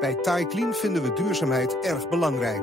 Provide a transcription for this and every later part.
Bij TiClean vinden we duurzaamheid erg belangrijk.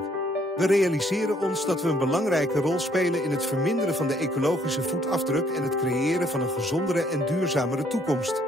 We realiseren ons dat we een belangrijke rol spelen in het verminderen van de ecologische voetafdruk en het creëren van een gezondere en duurzamere toekomst.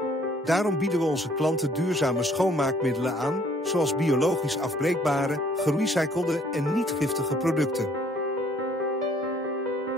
Daarom bieden we onze klanten duurzame schoonmaakmiddelen aan, zoals biologisch afbreekbare, gerecyclede en niet giftige producten.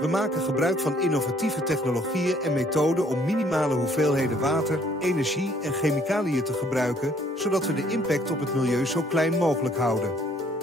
We maken gebruik van innovatieve technologieën en methoden om minimale hoeveelheden water, energie en chemicaliën te gebruiken, zodat we de impact op het milieu zo klein mogelijk houden.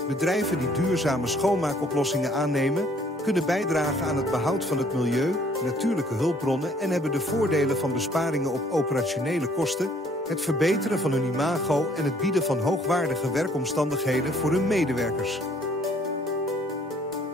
Bedrijven die duurzame schoonmaakoplossingen aannemen, kunnen bijdragen aan het behoud van het milieu, natuurlijke hulpbronnen en hebben de voordelen van besparingen op operationele kosten, het verbeteren van hun imago en het bieden van hoogwaardige werkomstandigheden voor hun medewerkers.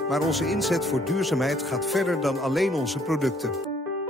Maar onze inzet voor duurzaamheid gaat verder dan alleen onze producten.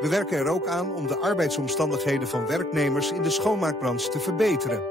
We werken er ook aan om de arbeidsomstandigheden van werknemers in de schoonmaakbranche te verbeteren.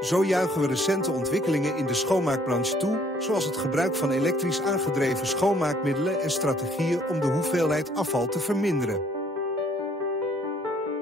Zo juichen we recente ontwikkelingen in de schoonmaakbranche toe, zoals het gebruik van elektrisch aangedreven schoonmaakmiddelen en strategieën om de hoeveelheid afval te verminderen.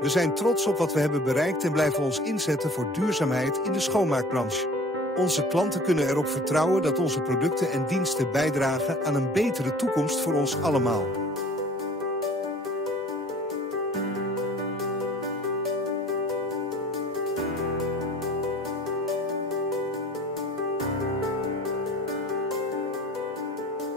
We zijn trots op wat we hebben bereikt en blijven ons inzetten voor duurzaamheid in de schoonmaakbranche. Onze klanten kunnen erop vertrouwen dat onze producten en diensten bijdragen aan een betere toekomst voor ons allemaal.